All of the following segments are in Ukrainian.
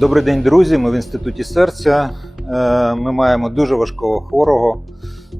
Добрий день, друзі. Ми в інституті серця. Е, Ми маємо дуже важкого хворого.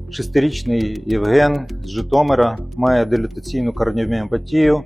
Шестирічний Євген з Житомира має дилатаційну кардіоміопатію.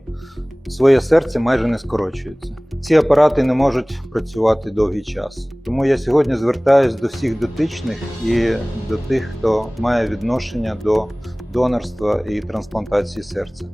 Своє серце майже не скорочується. Ці апарати не можуть працювати довгий час. Тому я сьогодні звертаюся до всіх дотичних і до тих, хто має відношення до донорства і трансплантації серця.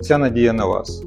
Вся надія на вас.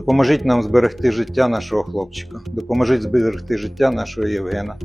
Допоможіть нам зберегти життя нашого хлопчика. Допоможіть зберегти життя нашого Євгена.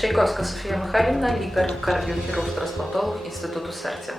Чайковська Софія Михайлівна, лікар, кардіохірург, трансплантолог Інституту серця.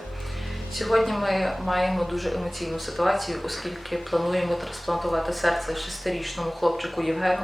Сьогодні ми маємо дуже емоційну ситуацію, оскільки плануємо трансплантувати серце шестирічному хлопчику Євгену,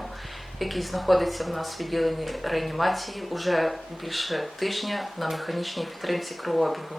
який знаходиться в нас в відділенні реанімації уже більше тижня на механічній підтримці кровообігу.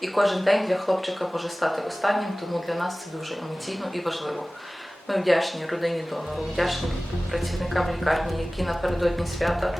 І кожен день для хлопчика може стати останнім, тому для нас це дуже емоційно і важливо. Ми вдячні родині донору, вдячні працівникам лікарні, які напередодні свята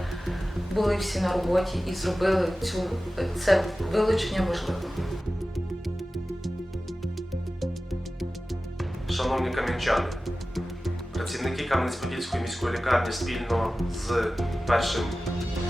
були всі на роботі і зробили цю це вилучення можливим. Шановні кам'янчани, працівники Кам'янець-Подільської міської лікарні спільно з першим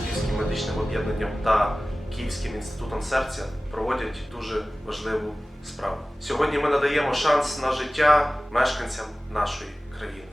Київським медичним об'єднанням та Київським інститутом серця проводять дуже важливу справу. Сьогодні ми надаємо шанс на життя мешканцям нашої країни,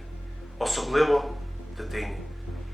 особливо дитині,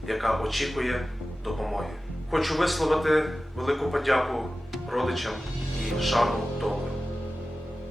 яка очікує допомоги. Хочу висловити велику подяку родичам і шану донору.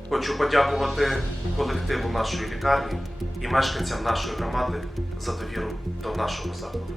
Хочу подякувати колективу нашої лікарні і мешканцям нашої громади за довіру до нашого закладу.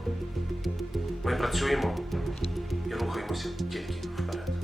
Ми працюємо і рухаємося тільки